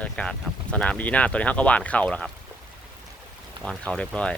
รยากาศครับ สนามดีหน้าตัวนี้เขาก็วานเข่าแล้วครับวานเข่าเรียบร้อย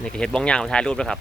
นี่ก็เห็ดบ้องย่างมาถ่ายรูปด้วยครับ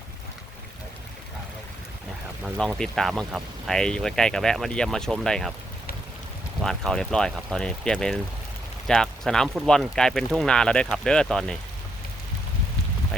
นะครับมันลองติดตามบ้างครับใครอยู่ใกล้ๆกับแวะมาเยี่ยมมาชมได้ครับวานเข่าเรียบร้อยครับ ตอนนี้เปลี่ยนเป็นจากสนามฟุตบอลกลายเป็นทุ่งนาแล้วเด้ครับ เด้อตอนนี้ใคร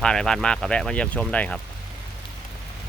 ผ่านไปผ่านมากกับแวะมาเยี่ยมชมได้ครับ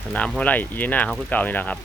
สนามห้วยไร่อีลีน่าเขาคือเก่านี่แหละครับ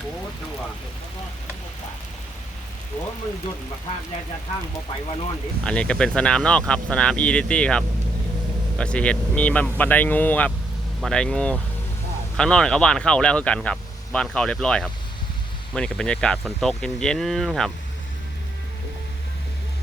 โอ้จังหวะโอ้มันหยุดมาข้ามยาจะข้างบ่ไปว่านอนดิอันนี้ก็เป็นสนามนอกครับ สนามอีดิตี้ครับ ก็สิเห็ดมีบันไดงูครับบันไดงู ข้างนอกนี่ก็บ้านเข้าแล้วคือกันครับบ้านเข้าเรียบร้อยครับเมื่อนี้ก็บรรยากาศฝนตกเย็นๆครับ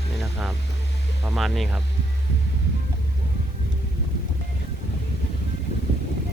นี่นะครับ ประมาณนี้ครับ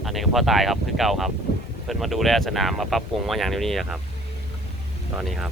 อันนี้ก็พ่อตายครับคือเก่าครับ เพื่อนมาดูแลสนามมาปรับปรุงมาอย่างนี้นี้นะครับ ตอนนี้ครับ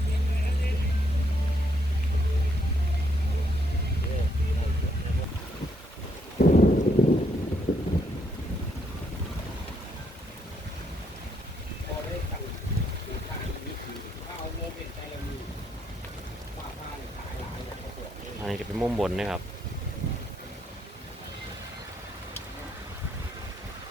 อันนี้จะเป็นมุมบนนะครับ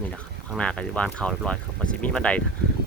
นี่นะครับ ข้างหน้าก็จะบ้านเขาเรียบร้อยครับมันจะมีบันได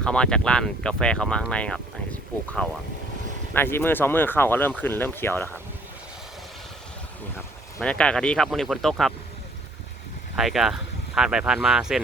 เข้ามาจากร้านกาแฟเข้ามาข้างในครับอันนี้จะปลูกเขาอะนายชีมือสองมือเข้าก็เริ่มขึ้นเริ่มเขียวแล้วครับนี่ครับบรรยากาศก็ดีครับวันนี้ฝนตกครับใครก็ผ่านไปผ่านมาเส้น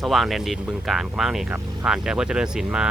สว่างแดนดินบึงการมากนี่ครับผ่านใจพระเจริญศิลป์มา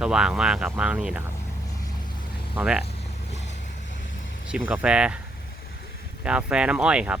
สว่างมากครับมากนี่นะครับมาแวะชิมกาแฟ กาแฟน้ำอ้อยครับ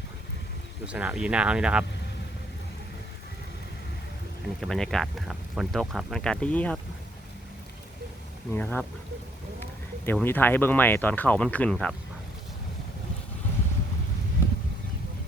อยู่สนามอีนาเขานี่นะครับ นนี้คือบรรยากาศนะครับฝนตกครับบรรยากาศดีครับ นี่นะครับ เดี๋ยวผมจะถ่ายให้เบิ้งใหม่ตอนเข่ามันขึ้นครับ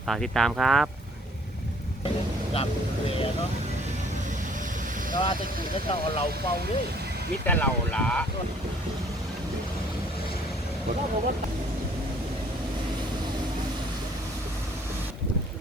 ฝากติดตามครับกับเรือเนาะแต่ว่าแตะกี้ก็ต้องเอาเราเฝ้าด้วยมีแต่เราหลาเพราะว่าว่า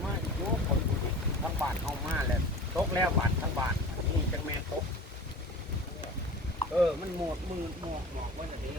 มาโยกคนทั้งบ้านเข้ามาแล้วตกแล้วบ้านทั้งบ้านนี่จังแม่นตก เออ มันหมดมือหมอกหมอกไว่าจะดี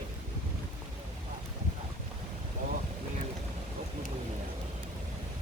โอ้แม่นตกมือมือ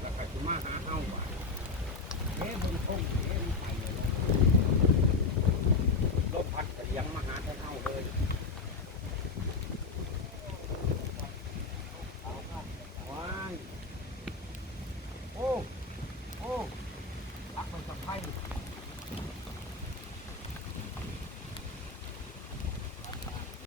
แล้วก็จะมาหาเฮ้านเฮ้ยบนทงเฮ้ย